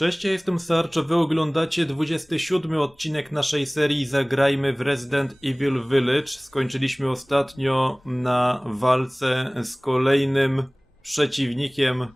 Cześć, ja jestem Sarczo, wy oglądacie 27 odcinek naszej serii Zagrajmy w Resident Evil Village. Skończyliśmy ostatnio na walce z kolejnym przeciwnikiem,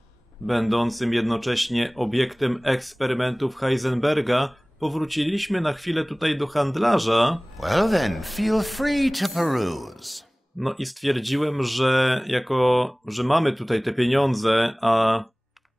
będącym jednocześnie obiektem eksperymentów Heisenberga. Powróciliśmy na chwilę tutaj do handlarza. Well then, feel free to peruse. No i stwierdziłem, że jako, że mamy tutaj te pieniądze, a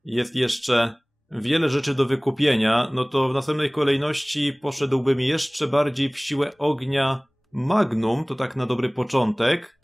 jest jeszcze wiele rzeczy do wykupienia, no to w następnej kolejności poszedłbym jeszcze bardziej w siłę ognia Magnum, to tak na dobry początek.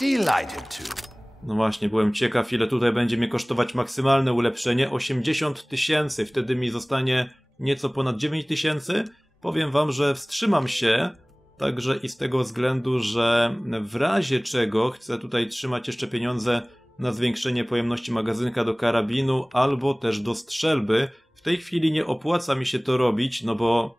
Delighted to. No właśnie, byłem ciekaw, ile tutaj będzie mnie kosztować maksymalne ulepszenie. 80 tysięcy, wtedy mi zostanie nieco ponad 9 tysięcy. Powiem wam, że wstrzymam się, także i z tego względu, że w razie czego chcę tutaj trzymać jeszcze pieniądze na zwiększenie pojemności magazynka do karabinu albo też do strzelby. W tej chwili nie opłaca mi się to robić, no bo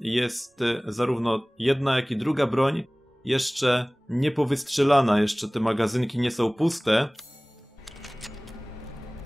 jest e, zarówno jedna, jak i druga broń jeszcze nie powystrzelana, jeszcze te magazynki nie są puste,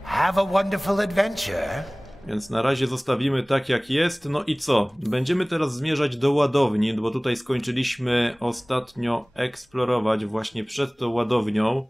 Have a wonderful adventure. więc na razie zostawimy tak jak jest. No i co? Będziemy teraz zmierzać do ładowni, bo tutaj skończyliśmy ostatnio eksplorować właśnie przed tą ładownią.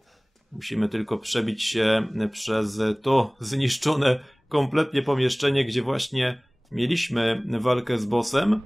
Musimy tylko przebić się przez to zniszczone kompletnie pomieszczenie, gdzie właśnie mieliśmy walkę z bossem.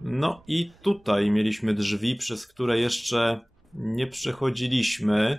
No i tutaj mieliśmy drzwi, przez które jeszcze nie przechodziliśmy.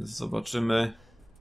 Zobaczymy,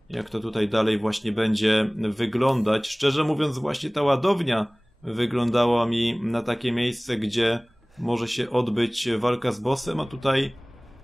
jak to tutaj dalej właśnie będzie wyglądać. Szczerze mówiąc, właśnie ta ładownia wyglądała mi na takie miejsce, gdzie może się odbyć walka z bossem, a tutaj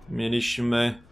mieliśmy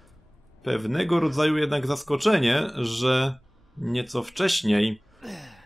pewnego rodzaju jednak zaskoczenie, że nieco wcześniej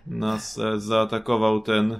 nas e, zaatakował ten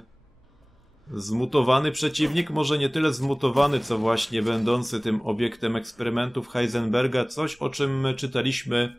zmutowany przeciwnik, może nie tyle zmutowany, co właśnie będący tym obiektem eksperymentów Heisenberga, coś o czym czytaliśmy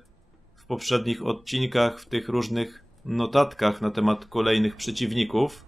w poprzednich odcinkach, w tych różnych notatkach na temat kolejnych przeciwników.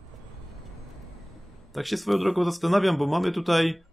Tak się swoją drogą zastanawiam, bo mamy tutaj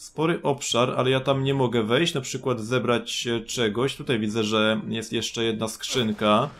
spory obszar, ale ja tam nie mogę wejść, na przykład zebrać czegoś. Tutaj widzę, że jest jeszcze jedna skrzynka.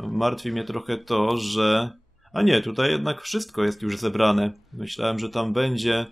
Martwi mnie trochę to, że... A nie, tutaj jednak wszystko jest już zebrane. Myślałem, że tam będzie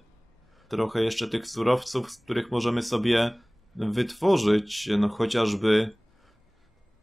trochę jeszcze tych surowców, z których możemy sobie wytworzyć, no chociażby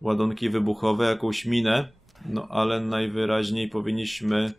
ładunki wybuchowe, jakąś minę. No ale najwyraźniej powinniśmy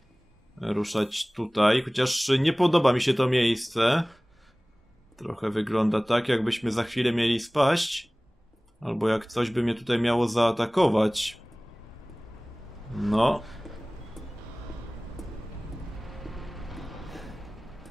ruszać tutaj, chociaż nie podoba mi się to miejsce. Trochę wygląda tak, jakbyśmy za chwilę mieli spaść. Albo jak coś by mnie tutaj miało zaatakować. No.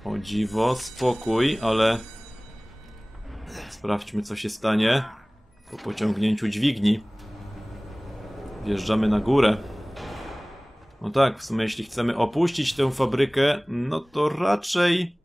O dziwo, spokój, ale... Sprawdźmy, co się stanie po pociągnięciu dźwigni. Wjeżdżamy na górę. No tak, w sumie jeśli chcemy opuścić tę fabrykę, no to raczej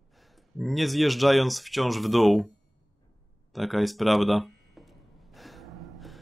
nie zjeżdżając wciąż w dół. Taka jest prawda.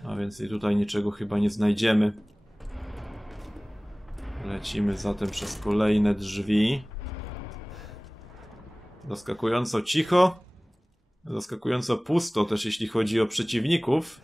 A więc i tutaj niczego chyba nie znajdziemy. Lecimy zatem przez kolejne drzwi. Zaskakująco cicho. Zaskakująco pusto też jeśli chodzi o przeciwników.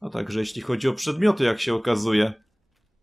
A także jeśli chodzi o przedmioty, jak się okazuje.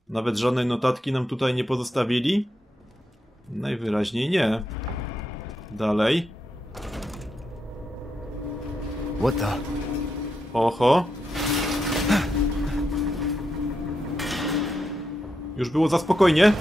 Nawet żadnej notatki nam tutaj nie pozostawili? Najwyraźniej nie. Dalej. What the? Oho. Już było za spokojnie.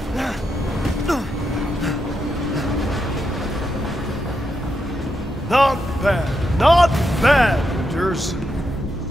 Not bad, not bad, Winters.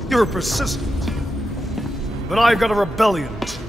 You're persistent. But I've got a rebellion too.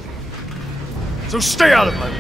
So stay out of my way.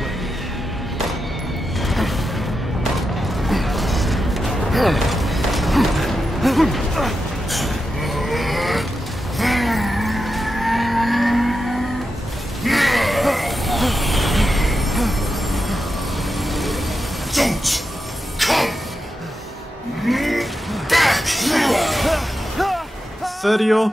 Serio?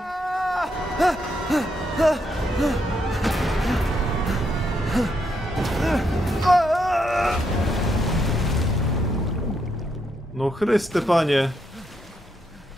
No Chryste panie.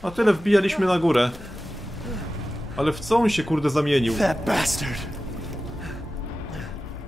A tyle wbijaliśmy na górę. Ale w co on się kurde zamienił?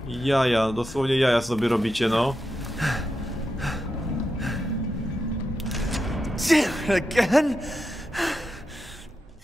Jaja, dosłownie jaja sobie robicie, no.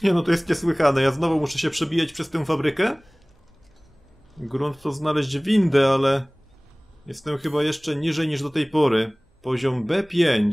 Nie no, to jest niesłychane. Ja znowu muszę się przebijać przez tę fabrykę? Grunt to znaleźć windę, ale... Jestem chyba jeszcze niżej niż do tej pory. Poziom B5.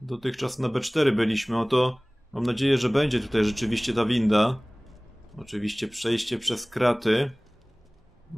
Dotychczas na B4 byliśmy, oto... Mam nadzieję, że będzie tutaj rzeczywiście ta winda. Oczywiście przejście przez kraty.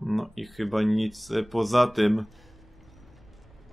No i chyba nic e, poza tym.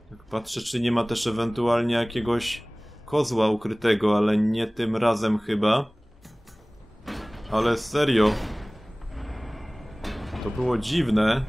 Tak patrzę, czy nie ma też ewentualnie jakiegoś kozła ukrytego, ale nie tym razem chyba. Ale serio. To było dziwne.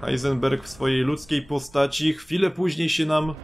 Heisenberg w swojej ludzkiej postaci chwilę później się nam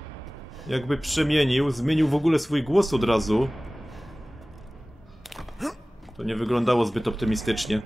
jakby przemienił, zmienił w ogóle swój głos od razu. To nie wyglądało zbyt optymistycznie.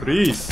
Chris!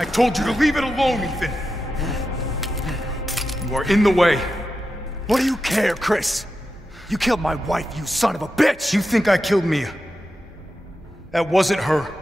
I told you to leave it alone, Ethan. You are in the way. What do you care, Chris? You killed my wife, you son of a bitch! You think I killed Mia? That wasn't her.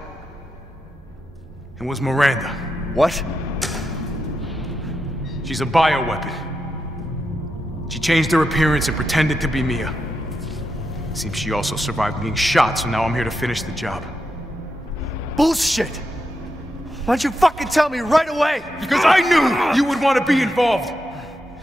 It was Miranda. What? She's a bioweapon. She changed her appearance and pretended to be Mia. Seems she also survived being shot, so now I'm here to finish the job. Bullshit! Why don't you fucking tell me right away? Because I knew you would want to be involved!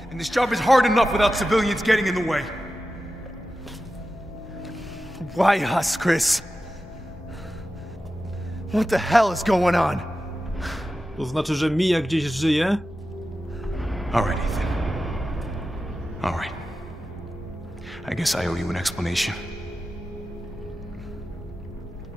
And this job is hard enough without civilians getting in the way. Why us, Chris? What the hell is going on? To znaczy, że Mia gdzieś żyje? Alright, Ethan. Alright. I guess I owe you an explanation.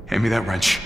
Hand me that wrench.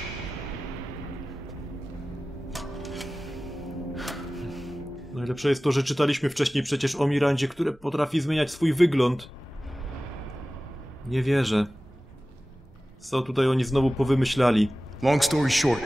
Najlepsze jest to, że czytaliśmy wcześniej przecież o Mirandzie, które potrafi zmieniać swój wygląd. Nie wierzę. Co tutaj oni znowu powymyślali? Long story short,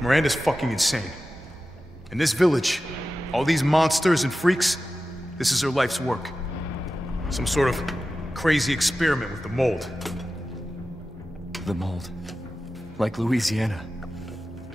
Miranda's fucking insane. In this village, all these monsters and freaks, this is her life's work. Some sort of crazy experiment with the mold. The mold. Like Louisiana.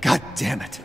God damn it.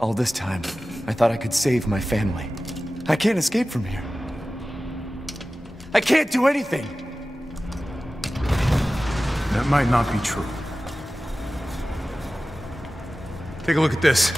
All this time, I thought I could save my family. I can't escape from here. I can't do anything! That might not be true. Take a look at this.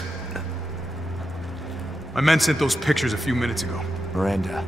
My men sent those pictures a few minutes ago. Miranda.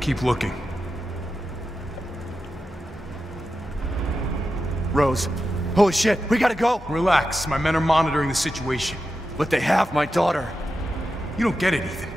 Keep looking. Rose. Holy shit, we gotta go! Relax, my men are monitoring the situation. But they have my daughter. You don't get it, Ethan.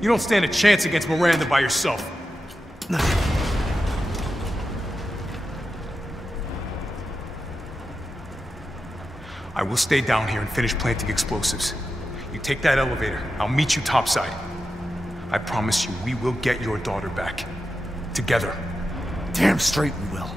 You don't stand a chance against Miranda by yourself. I will stay down here and finish planting explosives. You take that elevator, I'll meet you topside. I promise you, we will get your daughter back. Together. Damn straight we will.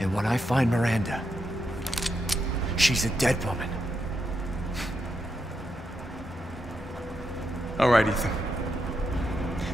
And when I find Miranda, she's a dead woman. All right, Ethan.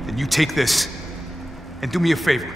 Then you take this, and do me a favor.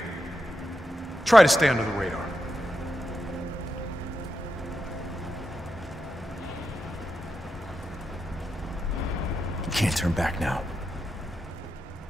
Try to stay under the radar. Can't turn back now.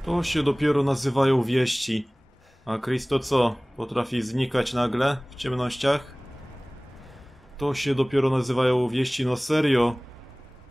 To się dopiero nazywają wieści. A Chris to co? Potrafi znikać nagle w ciemnościach? To się dopiero nazywają wieści, no serio.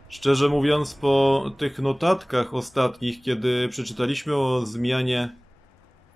Szczerze mówiąc, po tych notatkach ostatnich, kiedy przeczytaliśmy o zmianie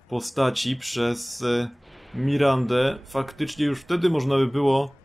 postaci przez e, Mirandę, faktycznie już wtedy można by było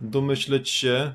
domyśleć się,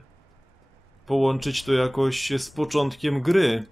połączyć to jakoś z początkiem gry.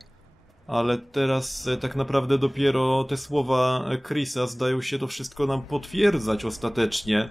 Ale teraz e, tak naprawdę dopiero te słowa Chrisa zdają się to wszystko nam potwierdzać ostatecznie.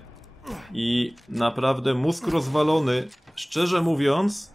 I naprawdę mózg rozwalony, szczerze mówiąc,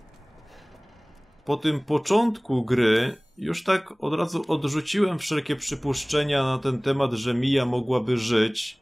po tym początku gry już tak od razu odrzuciłem wszelkie przypuszczenia na ten temat, że Mia mogłaby żyć.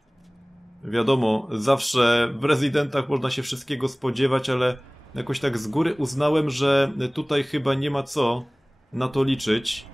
Wiadomo, zawsze w rezydentach można się wszystkiego spodziewać, ale jakoś tak z góry uznałem, że tutaj chyba nie ma co na to liczyć.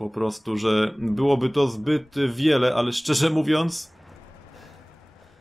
Po prostu, że byłoby to zbyt wiele, ale szczerze mówiąc,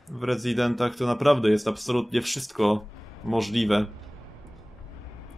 w Residentach to naprawdę jest absolutnie wszystko możliwe.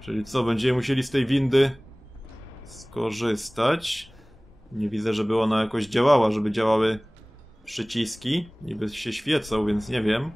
Czyli co, będziemy musieli z tej windy skorzystać. Nie widzę, żeby ona jakoś działała, żeby działały przyciski. Niby się świecą, więc nie wiem.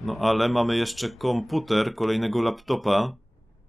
No ale mamy jeszcze komputer kolejnego laptopa.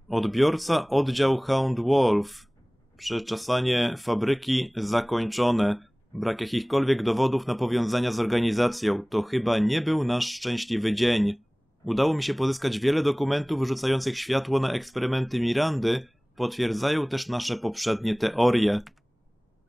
Odbiorca, oddział Hound Wolf. Przeczesanie fabryki zakończone. Brak jakichkolwiek dowodów na powiązania z organizacją. To chyba nie był nasz szczęśliwy dzień. Udało mi się pozyskać wiele dokumentów rzucających światło na eksperymenty Mirandy, potwierdzają też nasze poprzednie teorie.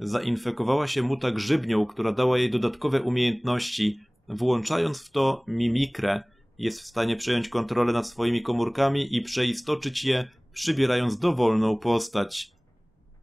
Zainfekowała się muta grzybnią, która dała jej dodatkowe umiejętności. Włączając w to mimikrę, jest w stanie przejąć kontrolę nad swoimi komórkami i przeistoczyć je, przybierając dowolną postać.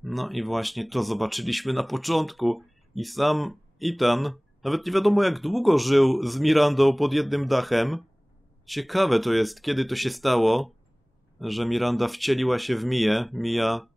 No i właśnie to zobaczyliśmy na początku. I sam Ethan, nawet nie wiadomo jak długo żył z Mirandą pod jednym dachem. Ciekawe to jest, kiedy to się stało, że Miranda wcieliła się w Mię. Mia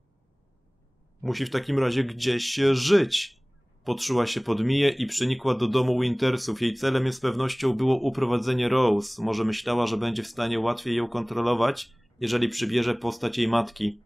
musi w takim razie gdzieś żyć. Podszyła się pod Mię i przenikła do domu Wintersów. Jej celem jest pewnością było uprowadzenie Rose. Może myślała, że będzie w stanie łatwiej ją kontrolować, jeżeli przybierze postać jej matki.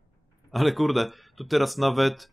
Ale kurde, tu teraz nawet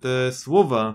te słowa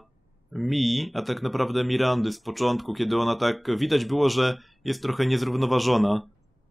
Mi, a tak naprawdę Mirandy z początku, kiedy ona tak widać było, że jest trochę niezrównoważona.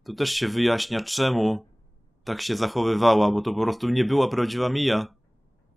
To też się wyjaśnia, czemu tak się zachowywała, bo to po prostu nie była prawdziwa Mia.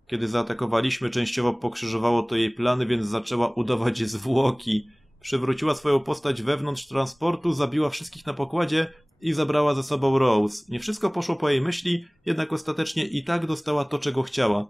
Kiedy zaatakowaliśmy, częściowo pokrzyżowało to jej plany, więc zaczęła udawać zwłoki. Przywróciła swoją postać wewnątrz transportu, zabiła wszystkich na pokładzie i zabrała ze sobą Rose. Nie wszystko poszło po jej myśli, jednak ostatecznie i tak dostała to, czego chciała.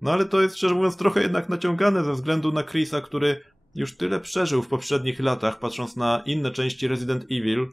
No ale to jest szczerze mówiąc trochę jednak naciągane ze względu na Chrisa, który już tyle przeżył w poprzednich latach, patrząc na inne części Resident Evil.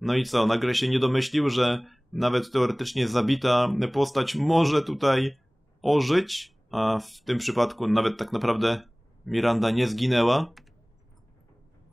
No i co, nagle się nie domyślił, że nawet teoretycznie zabita postać może tutaj ożyć, a w tym przypadku nawet tak naprawdę Miranda nie zginęła.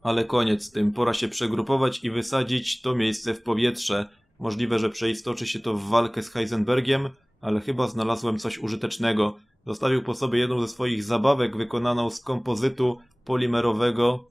Ale koniec z tym, pora się przegrupować i wysadzić to miejsce w powietrze. Możliwe, że przeistoczy się to w walkę z Heisenbergiem, ale chyba znalazłem coś użytecznego. Zostawił po sobie jedną ze swoich zabawek wykonaną z kompozytu polimerowego,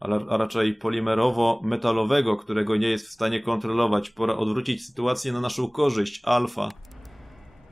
a raczej polimerowo-metalowego, którego nie jest w stanie kontrolować. Pora odwrócić sytuację na naszą korzyść. Alfa.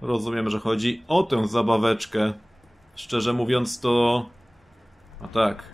Rozumiem, że chodzi o tę zabaweczkę. Szczerze mówiąc to... A tak.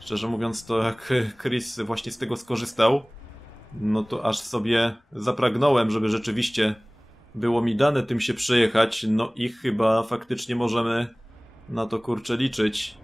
Szczerze mówiąc to jak Chris właśnie z tego skorzystał, no to aż sobie zapragnąłem, żeby rzeczywiście było mi dane tym się przejechać, no i chyba faktycznie możemy na to kurczę liczyć.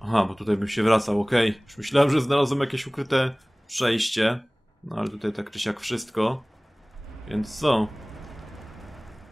Aha, bo tutaj bym się wracał. Okay. Już myślałem, że znalazłem jakieś ukryte przejście. No ale tutaj tak czy siak wszystko. Więc co?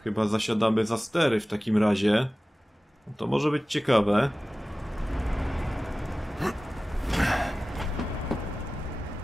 Chyba zasiadamy za stery w takim razie. To może być ciekawe.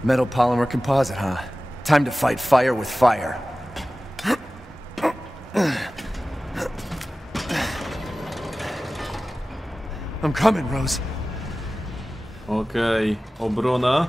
Metal polymer composite, huh? Time to fight fire with fire. I'm coming, Rose. Okej, okay. obrona.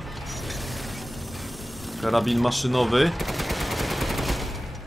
Karabin maszynowy.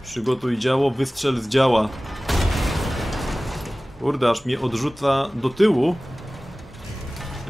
Przygotuj działo, wystrzel z działa. Kurde, aż mnie odrzuca do tyłu.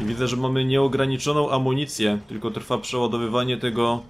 I widzę, że mamy nieograniczoną amunicję, tylko trwa przeładowywanie tego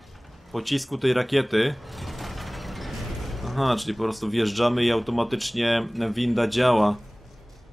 pocisku tej rakiety. Aha, czyli po prostu wjeżdżamy i automatycznie winda działa.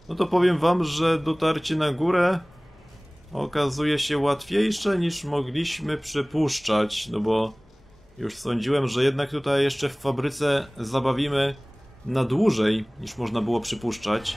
No to powiem wam, że dotarcie na górę okazuje się łatwiejsze niż mogliśmy przypuszczać, no bo już sądziłem, że jednak tutaj jeszcze w fabryce zabawimy na dłużej niż można było przypuszczać.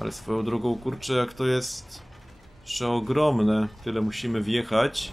Ale swoją drogą, kurczę, jak to jest przeogromne, tyle musimy wjechać.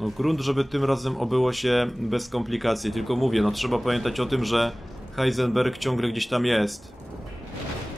No grunt, żeby tym razem obyło się bez komplikacji, tylko mówię, no trzeba pamiętać o tym, że Heisenberg ciągle gdzieś tam jest.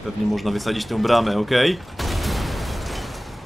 Pewnie można wysadzić tę bramę, ok?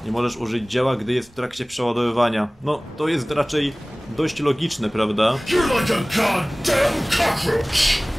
Nie możesz użyć dzieła, gdy jest w trakcie przeładowywania. No, to jest raczej dość logiczne, prawda? You're like a goddamn cockroach!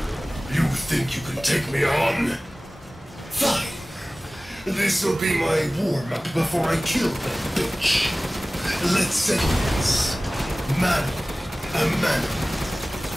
Think you can take me on? Fine. This'll be my warm-up before I kill that bitch. Let's settle this. Man a man.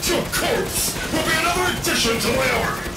Your corpse will be another addition to my army!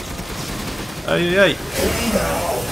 Ej, ej, ej. Hey now!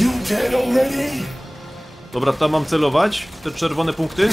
You dead already? Dobra, tam mam celować te czerwone punkty.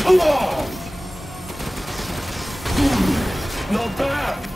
Not bad.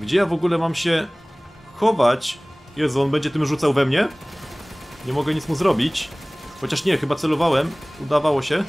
Gdzie ja w ogóle mam się chować? Jezu, on będzie tym rzucał we mnie? Nie mogę nic mu zrobić. Chociaż nie, chyba celowałem. Udawało się.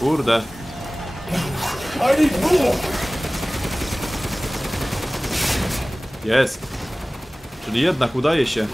Kurde. Jest. Czyli jednak udaje się.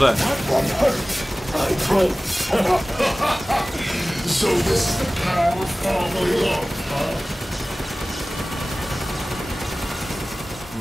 Huh?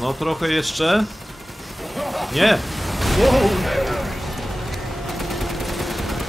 No trochę jeszcze. Nie.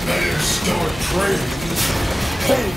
Better start praying. Hey.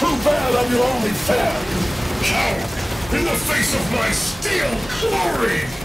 Too bad I'm your only fan. Coward! In the face of my steel glory!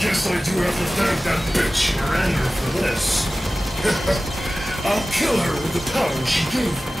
Guess I do have to thank that bitch Miranda for this. I'll kill her with the power she gave me.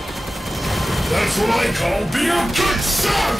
That's what I call being a good son!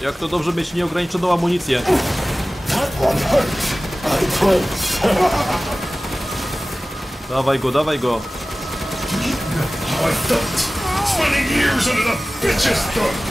Jak to dobrze mieć nieograniczoną amunicję. That one hurt. I promise. Dawaj go, dawaj go. how I felt. Spending years under the bitch's thumb.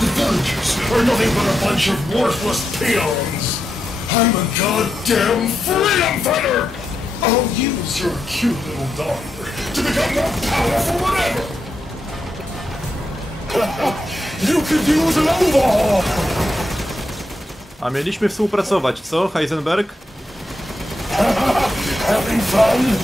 The villagers are nothing but a bunch of worthless peons. I'm a goddamn freedom fighter! I'll use your cute little daughter to become more powerful than ever! you could use an overhaul! A mieliśmy współpracować, co, Heisenberg? Having fun?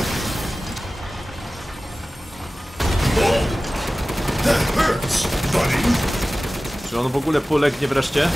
Czy on w ogóle polegnie wreszcie?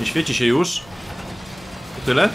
Nie świeci się już. To tyle?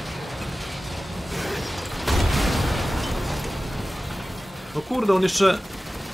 No kurde, on jeszcze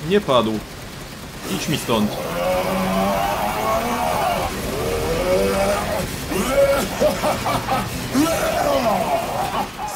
nie padł. Idź mi stąd.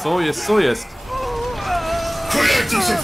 Co jest, co jest? So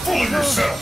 full of yourself!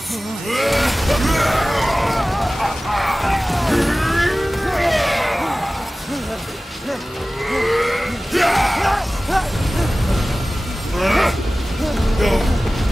No!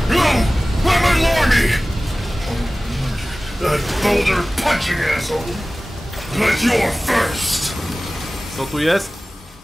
No! Why my lordy? That boulder punching asshole! But you're first! Co tu jest?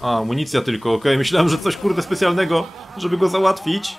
A, amunicja tylko, okej. Myślałem, że coś kurde specjalnego, żeby go załatwić.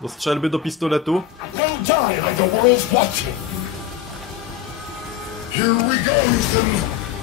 Do strzelby, do pistoletu. Don't die like the world's watching! Here we go, Ethan!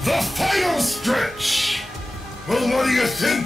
The final stretch! Well, what do you think?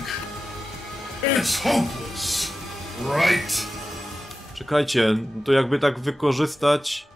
It's hopeless, right? Czekajcie, to jakby tak wykorzystać...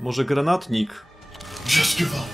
Może granatnik? Just give up.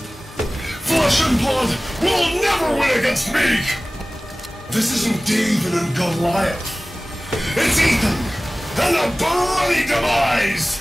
Flesh and blood will never win against me! This isn't David and Goliath. It's Ethan and a bloody demise!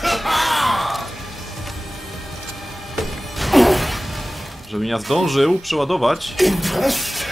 Żebym ja zdążył przeładować. Impressed?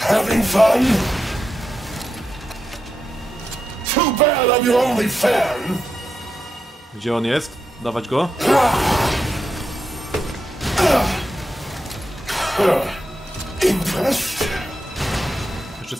Having fun? Too bad I'm your only fan. Gdzie on jest? Dawać go?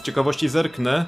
Ciekawości zerknę.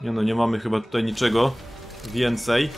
Nie no, nie mamy chyba tutaj niczego więcej.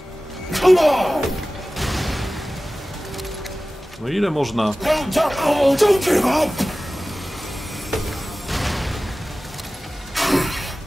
No ile można?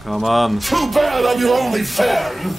Come on. Too bad I'm your only fan.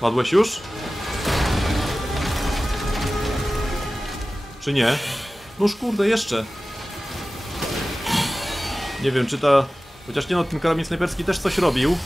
Padłeś już? Czy nie? Noż kurde, jeszcze. Nie wiem, czy ta... Chociaż nie no, ten karabin snajperski też coś robił.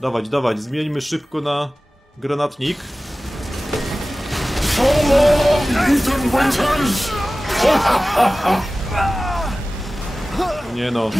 Dawać, dawać, zmieńmy szybko na granatnik. Nie no.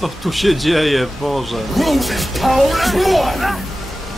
Co tu się dzieje, Boże? Rose's power is one.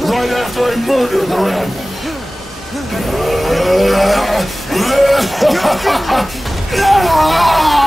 Right after I murdered Miranda. This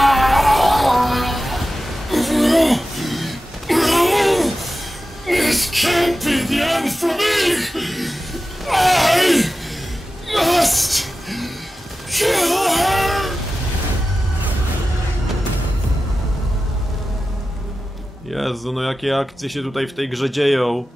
Jezu, no jakie akcje się tutaj w tej grze dzieją.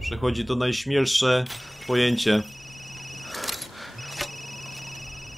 Przechodzi to najśmielsze pojęcie.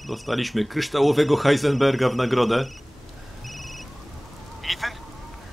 Dostaliśmy kryształowego Heisenberga w nagrodę. Ethan?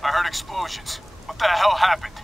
I heard explosions. What the hell happened?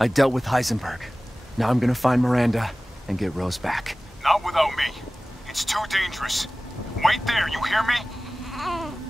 I dealt with Heisenberg. Now I'm gonna find Miranda and get Rose back. Not without me. It's too dangerous. Wait there, you hear me?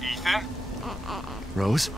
Ethan? Rose?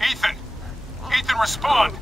Ethan! Ethan, respond!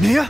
Mia?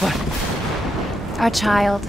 What? Our child.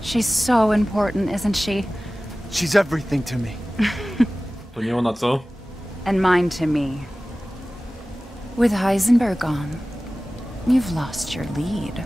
She's so important, isn't she? She's everything to me. To nie ona, co? And mine to me. With Heisenberg gone, you've lost your lead.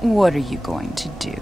What are you going to do?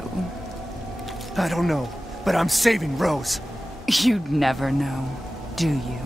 I don't know, but I'm saving Rose. You'd never know, do you?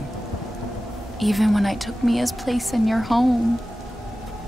Even when I took Mia's place in your home.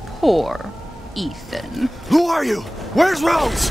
Poor Ethan. Who are you? Where's Rose?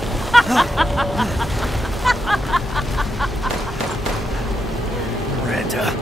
Miranda.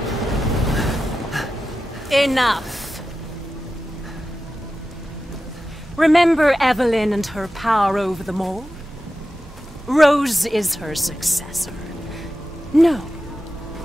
Enough. Remember Evelyn and her power over them all? Rose is her successor. No.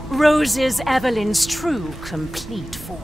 Rose is Evelyn's true, complete form.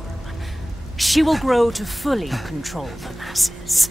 She will grow to fully control the masses.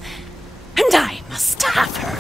And I must have her.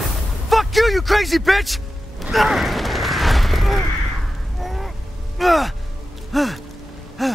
Fuck you, you crazy bitch!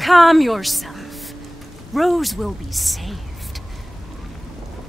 Calm yourself. Rose will be saved.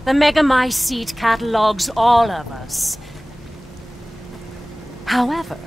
The Megamycete catalogs all of us. However,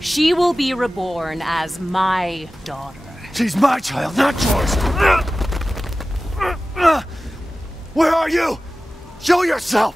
she will be reborn as my daughter. She's my child, not yours! Where are you? Show yourself!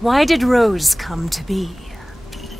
Why did Rose come to be?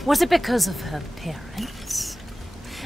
Was it because of her parents?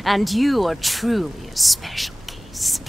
And you are truly a special case.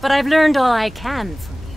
But I've learned all I can from you.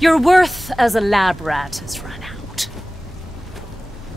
Your worth as a lab rat has run out.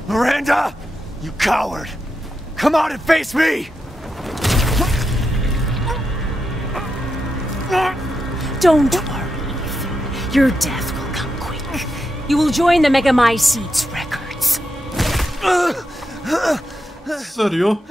Miranda! You coward! Come out and face me! Don't worry, Ethan. Your death will come quick. You will join the Megamycete's records. Serio?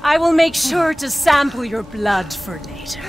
I will make sure to sample your blood for later.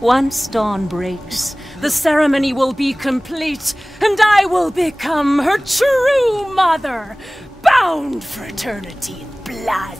Once dawn breaks, the ceremony will be complete, and I will become her true mother, bound for eternity in blood.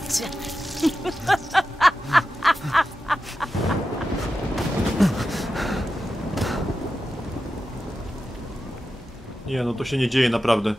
Nie, no to się nie dzieje naprawdę.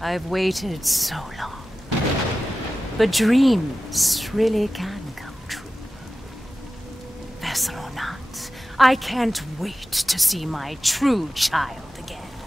I've waited so long. But dreams really can come true. Vessel or not, I can't wait to see my true child again.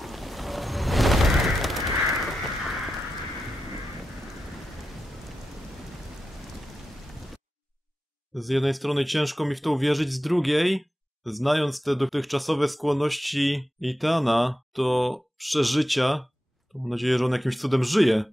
Z jednej strony ciężko mi w to uwierzyć, z drugiej, znając te dotychczasowe skłonności Itana, to przeżycia, to mam nadzieję, że on jakimś cudem żyje.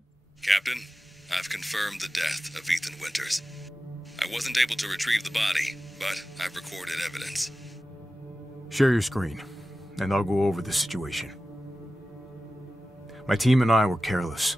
Captain, I've confirmed the death of Ethan Winters. I wasn't able to retrieve the body, but I've recorded evidence. Share your screen, and I'll go over the situation. My team and I were careless.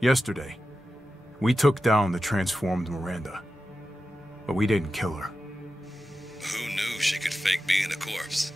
Yesterday, we took down the transformed Miranda, but we didn't kill her. Who knew she could fake being a corpse?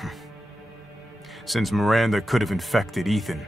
Since Miranda could have infected Ethan,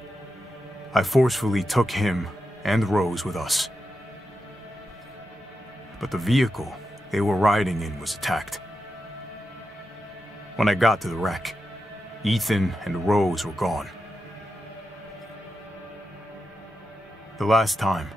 I forcefully took him and Rose with us. But the vehicle they were riding in was attacked. When I got to the wreck, Ethan and Rose were gone. The last time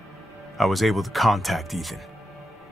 I was able to contact Ethan,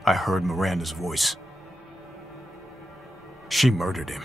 I heard Miranda's voice. She murdered him.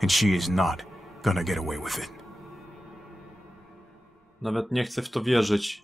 And she is not gonna get away with it. Nawet nie chcę w to wierzyć.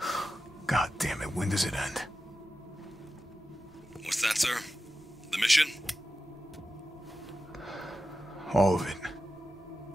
God damn it, when does it end? What's that, sir? The mission? All of it.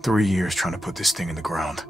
Three years trying to put this thing in the ground.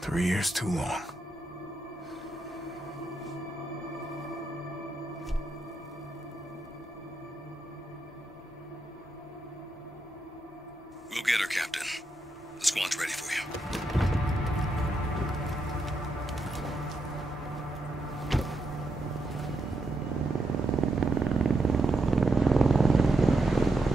Three years too long.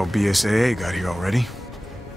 Oh, so BSAA got here already?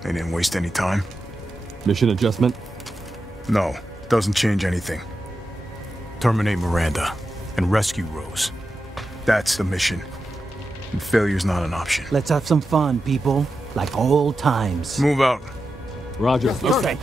They didn't waste any time? Mission adjustment? No, doesn't change anything. Terminate Miranda and rescue Rose. That's the mission. And failure's not an option. Let's have some fun, people. Like old times. Move out. Roger. Okay.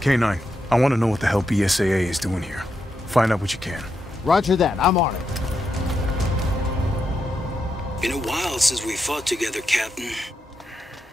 K9, I want to know what the hell BSAA is doing here. Find out what you can. Roger that. I'm on it. Been a while since we fought together, Captain.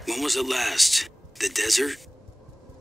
When was it last? The desert?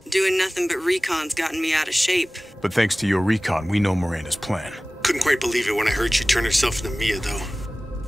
Doing nothing but recon's gotten me out of shape. But thanks to your recon, we know Miranda's plan. Couldn't quite believe it when I heard she turned herself into Mia, though.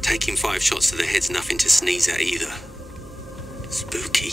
Taking five shots to the head's nothing to sneeze at either. Spooky.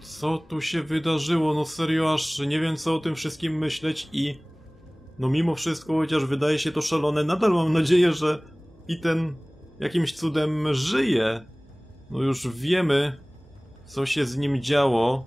Co tu się wydarzyło? No serio, aż nie wiem co o tym wszystkim myśleć i... No mimo wszystko, chociaż wydaje się to szalone, nadal mam nadzieję, że i ten jakimś cudem żyje. No już wiemy, co się z nim działo.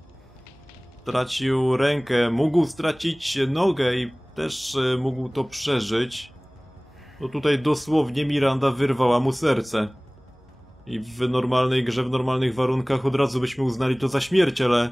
Tracił rękę, mógł stracić nogę i też e, mógł to przeżyć. No tutaj dosłownie Miranda wyrwała mu serce. I w normalnej grze, w normalnych warunkach od razu byśmy uznali to za śmierć, ale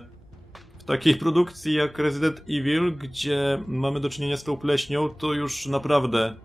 w takiej produkcji jak Resident Evil, gdzie mamy do czynienia z tą pleśnią, to już naprawdę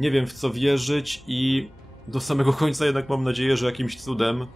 nie wiem w co wierzyć i do samego końca jednak mam nadzieję, że jakimś cudem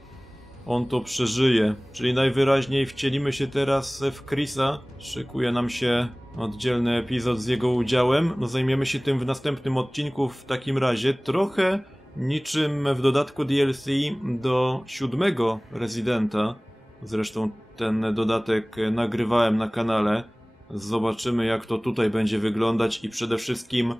on to przeżyje. Czyli najwyraźniej wcielimy się teraz w Chrisa. Szykuje nam się oddzielny epizod z jego udziałem. No zajmiemy się tym w następnym odcinku w takim razie. Trochę niczym w dodatku DLC do siódmego Residenta. Zresztą ten dodatek nagrywałem na kanale. Zobaczymy jak to tutaj będzie wyglądać i przede wszystkim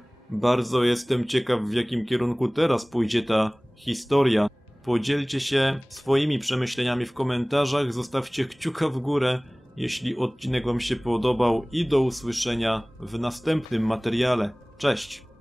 bardzo jestem ciekaw w jakim kierunku teraz pójdzie ta historia. Podzielcie się swoimi przemyśleniami w komentarzach, zostawcie kciuka w górę, jeśli odcinek Wam się podobał i do usłyszenia w następnym materiale. Cześć!